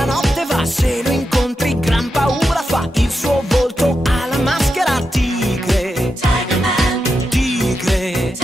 la notte va, se lo incontri gran paura fa, il suo volto alla maschera tigre. Tiger Tigre.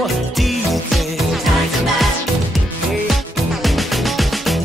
Oh, tigre.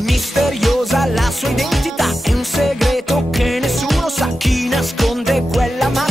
Misteriosa la sua identità, è un segreto che nessuno sa chi nasconde quella maschera.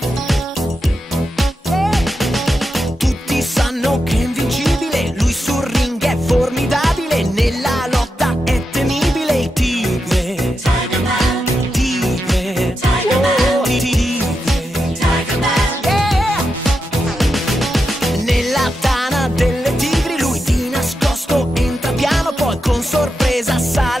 sorpresa, sala.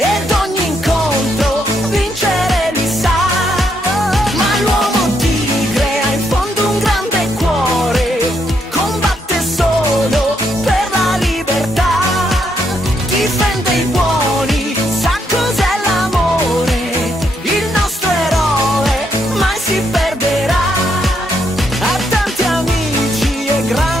gran